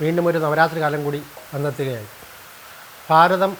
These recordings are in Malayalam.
വീണ്ടും ഒരു നവരാത്രി കാലം കൂടി വന്നെത്തുകയായി. ഭാരതം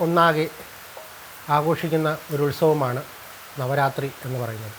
ഒന്നാകെ ആഘോഷിക്കുന്ന ഒരു ഉത്സവമാണ് നവരാത്രി എന്ന് പറയുന്നത്.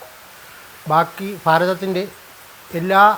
ബാക്കി ഭാരതത്തിന്റെ എല്ലാ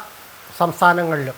സംസ്ഥാനങ്ങളിലും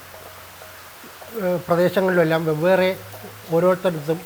പ്രദേശങ്ങളിലുമെല്ലാം വെവ്വേറെ ഓരോരുത്തരത്തും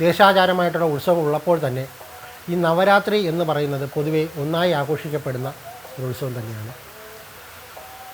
ദേശാചാരമായിട്ടുള്ള ഉത്സവം ഉള്ളപ്പോൾ തന്നെ ഈ നവരാത്രി എന്ന് പറയുന്നത് പൊതുവെ ഒന്നായി ആഘോഷിക്കപ്പെടുന്ന ഒരു ഉത്സവം തന്നെയാണ്.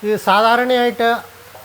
ഇത് സാധാരണയായിട്ട്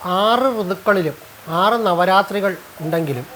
ആറ് ഋതുക്കളിലും ആറ് നവരാത്രികൾ ഉണ്ടെങ്കിലും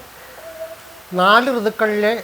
നാല് ഋതുക്കളിലെ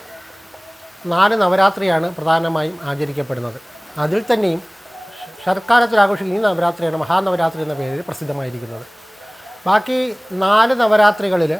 നാല് നവരാത്രിയാണ് പ്രധാനമായും ആചരിക്കപ്പെടുന്നത്. അതിൽ തന്നെയും ശർക്കാലത്തിൽ ആഘോഷിക്കുന്ന ഈ നവരാത്രിയാണ് മഹാനവരാത്രി എന്ന പേരിൽ പ്രസിദ്ധമായിരിക്കുന്നത്. ബാക്കി നാല് നവരാത്രികളിൽ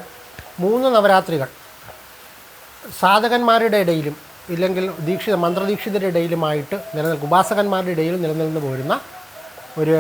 മൂന്ന് നവരാത്രികൾ സാധകന്മാരുടെ ഇടയിലും ഇല്ലെങ്കിൽ ദീക്ഷിത മന്ത്രദീക്ഷിതരുടെ ഇടയിലുമായിട്ട് നിലനിൽക്കും. ഉപാസകന്മാരുടെ ഇടയിൽ നിലനിന്ന് പോരുന്ന ഒരു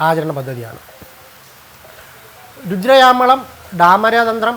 ആചരണ പദ്ധതിയാണ്. രുദ്രയാമളം ഡാമരതന്ത്രം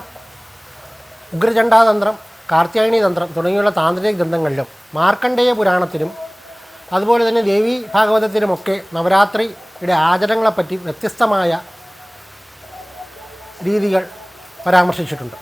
ഉഗ്രചണ്ഡാതന്ത്രം കാർത്യായണി തന്ത്രം തുടങ്ങിയുള്ള താന്ത്രിക ഗ്രന്ഥങ്ങളിലും മാർക്കണ്ഡേയ പുരാണത്തിലും അതുപോലെ തന്നെ ദേവി ഭാഗവതത്തിലുമൊക്കെ നവരാത്രിയുടെ ആചരണങ്ങളെപ്പറ്റി വ്യത്യസ്തമായ രീതികൾ പരാമർശിച്ചിട്ടുണ്ട്.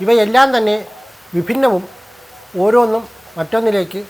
ഇവയെല്ലാം തന്നെ വിഭിന്നവും ഓരോന്നും മറ്റൊന്നിലേക്ക്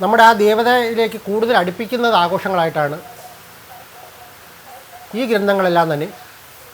നമ്മുടെ ആ ദേവതയിലേക്ക് കൂടുതൽ അടുപ്പിക്കുന്നത് ആഘോഷങ്ങളായിട്ടാണ് ഈ ഗ്രന്ഥങ്ങളെല്ലാം തന്നെ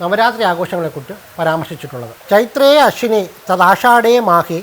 നവരാത്രി ആഘോഷങ്ങളെക്കുറിച്ച് പരാമർശിച്ചിട്ടുള്ളത്. ചൈത്രേ അശ്വിനി തദാഷാഢേ മാഹി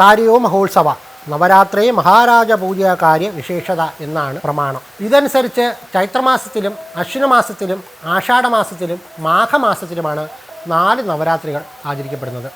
കാര്യോ മഹോത്സവ നവരാത്രേ മഹാരാജ പൂജ കാര്യ വിശേഷത എന്നാണ് പ്രമാണം. ഇതനുസരിച്ച് ചൈത്രമാസത്തിലും അശ്വിനമാസത്തിലും ആഷാഢമാസത്തിലും മാഘമാസത്തിലുമാണ് നാല് നവരാത്രികൾ ആചരിക്കപ്പെടുന്നത്.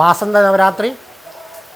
വാസന്ത നവരാത്രി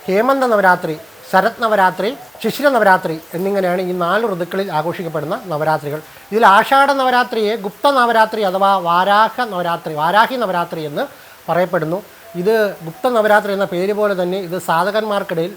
ഹേമന്ത നവരാത്രി ശരത് നവരാത്രി ശിശിര നവരാത്രി എന്നിങ്ങനെയാണ് ഈ നാല് ഋതുക്കളിൽ ആഘോഷിക്കപ്പെടുന്ന നവരാത്രികൾ. ഇതിൽ ആഷാഢ നവരാത്രിയെ ഗുപ്ത നവരാത്രി അഥവാ വാരാഹ നവരാത്രി വാരാഹി നവരാത്രി എന്ന് പറയപ്പെടുന്നു. ഇത് ഗുപ്ത നവരാത്രി എന്ന പേര് പോലെ തന്നെ ഇത് സാധകന്മാർക്കിടയിൽ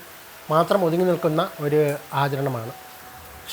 മാത്രം ഒതുങ്ങി നിൽക്കുന്ന ഒരു ആചരണമാണ്.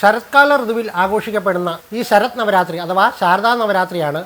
ശരത്കാല ഋതുവിൽ ആഘോഷിക്കപ്പെടുന്ന ഈ ശരത് നവരാത്രി അഥവാ ശാരദാ നവരാത്രിയാണ്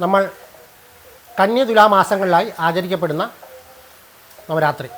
നമ്മൾ കന്യതുലാമാസങ്ങളിലായി ആചരിക്കപ്പെടുന്ന നവരാത്രി.